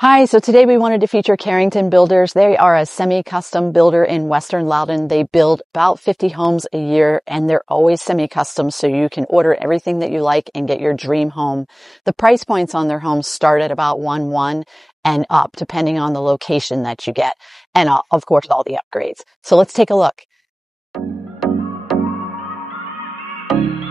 Hi, so today we wanted to feature Carrington Builders. They are a semi-custom builder in Western Loudoun. They build about 50 homes a year and they're always semi-custom so you can order everything that you like and get your dream home. The price points on their homes start at about 1-1 and up depending on the location that you get. And uh, of course all the upgrades. So let's take a look.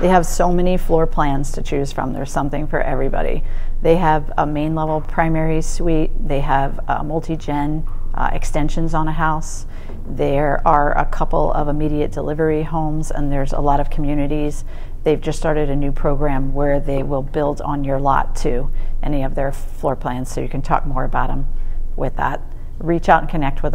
They have so many floor plans to choose from. There's something for everybody. They have a main level primary suite. They have uh, multi-gen uh, extensions on a house. There are a couple of immediate delivery homes and there's a lot of communities. They've just started a new program where they will build on your lot too, any of their floor plans, so you can talk more about them with that. Reach out and connect with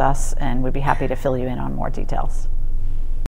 us and we'd be happy to fill you in on more details.